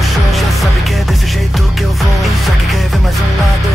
meu show Já sabe que é desse jeito que eu vou. E só que quer ver mais um lado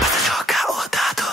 Passa jogar o dado.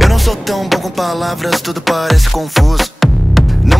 Eu não sou tão bom com palavras, tudo parece confuso.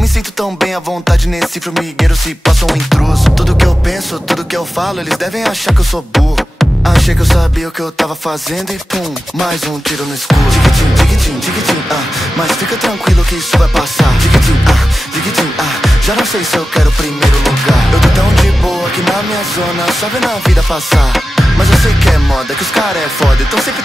Me sinto tão bem à vontade nesse formigueiro se passa um intruso. Tudo que eu penso, tudo que eu falo, eles devem achar que eu sou burro. Achei que eu sabia o que eu tava fazendo e pum, mais um tiro no escuro. Digitim, digitim, digitim, ah, mas fica tranquilo que isso vai passar. Digitim, ah, digitim, ah, já não sei se eu quero o primeiro lugar. Eu tô tão de boa aqui na minha zona, só vendo a vida passar. Mas eu sei que é moda, que os caras é foda, então sempre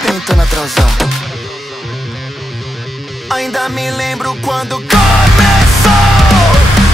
tentando atrasar. Ainda me lembro quando começou.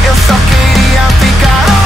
Eu só queria ficar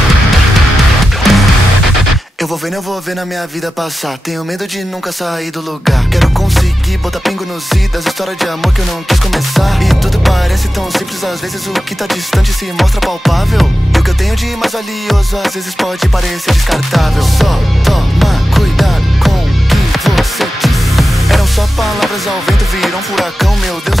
vou vendo, eu vou ver na minha vida passar. Tenho medo de nunca sair do lugar. Quero conseguir botar pingo nos idas. História de amor que eu não quis começar. E tudo parece tão simples, às vezes o que tá distante se mostra palpável. E o que eu tenho de mais valioso, às vezes pode parecer descartável. Só toma cuidado com o que você diz. Eram só palavras ao vento, viram um furacão. Meu Deus,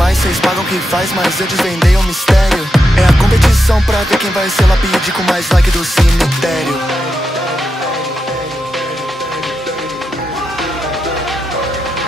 demais, vocês pagam o que faz, mas eu desvendei um mistério. É a competição pra ver quem vai ser lapide com mais like do cemitério.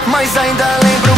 Mas ainda lembro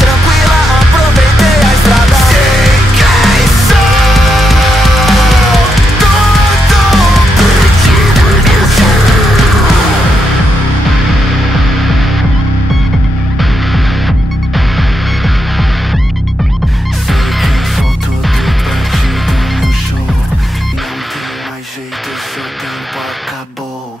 acabou.